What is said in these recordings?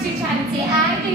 To you're to say. I do.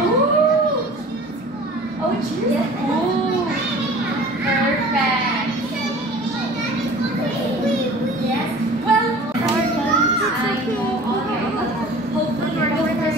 Ooh. Oh, cheers. Yeah. Perfect. Yes. Well,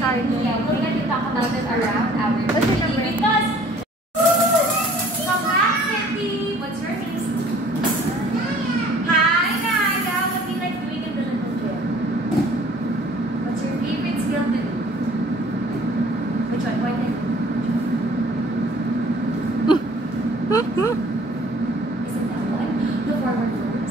are. Yeah, we're going to talk about this around our.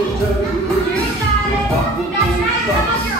Thank you.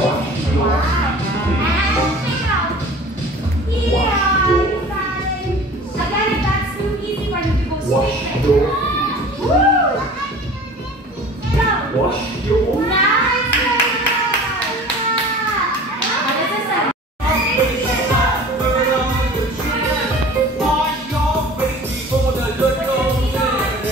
我喜欢。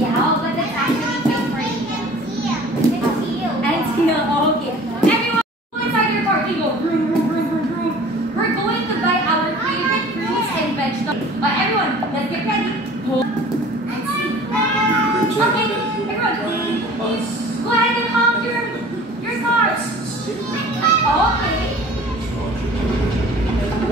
Dạo.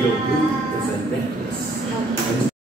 Your boot is a necklace.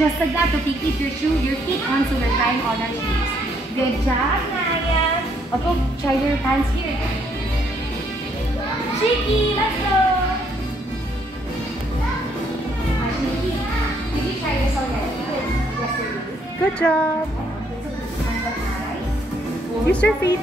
Just like that, Toti, keep your shoe, your feet on so we're trying all our shoes. Good job, Naia. Okay, try your pants here. Chiki, let's go. Ah, try. Good job. Use your feet.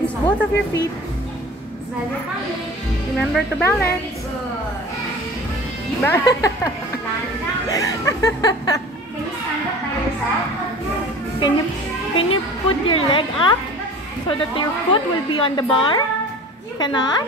Use both of your feet. Remember to balance. Can you stand up by yourself? Can you put your leg up so that your foot will be on the bar? Cannot?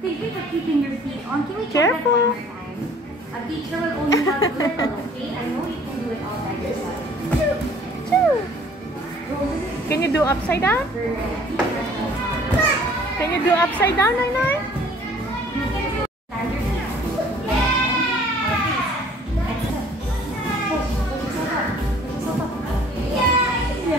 Thank you for keeping your feet on. Can we Careful. A teacher will only have a little, okay? I know you can do it all by yourself. Can you do upside down? Can you do upside down, Nai Nai?